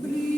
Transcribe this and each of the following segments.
Brilho.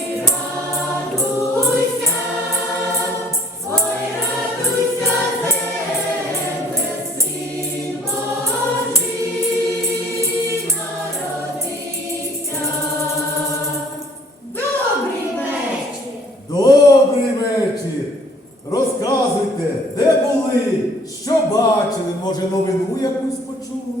Jesus.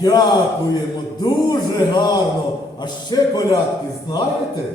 Дякуємо, дуже гарно. А ще колядки знаєте?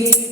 You.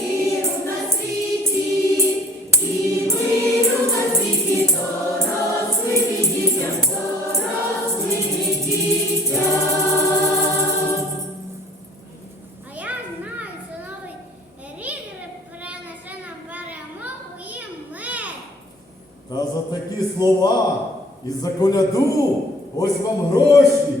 За коляду ось вам гроші,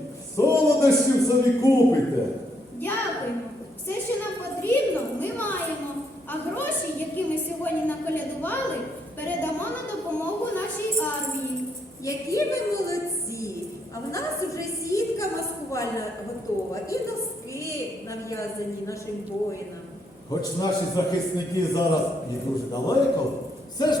солодощів собі купите. Дякуємо. Все, що нам потрібно, ми маємо. А гроші, які ми сьогодні наколядували, передамо на допомогу нашій армії. Які ви молодці! А в нас уже сітка маскувальна готова і доски нав'язані нашим воїнам. Хоч наші захисники зараз і дуже далеко, все ж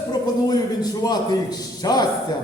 пропоную віншувати їх щастям,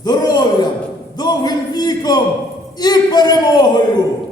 здоров'ям, довгим віком і перемогою.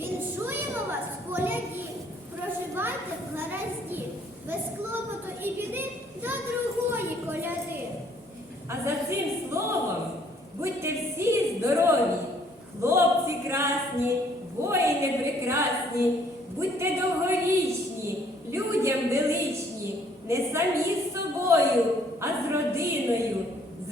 Віншуємо вас, колядів, проживайте в гаразді, без клопоту і біди до другої коляди. А за цим словом будьте всі здорові, хлопці красні, воїни прекрасні, будьте довговічні, людям величні, не самі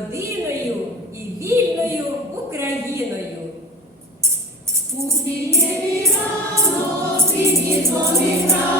родиною і вільною Україною. У дзвони грають.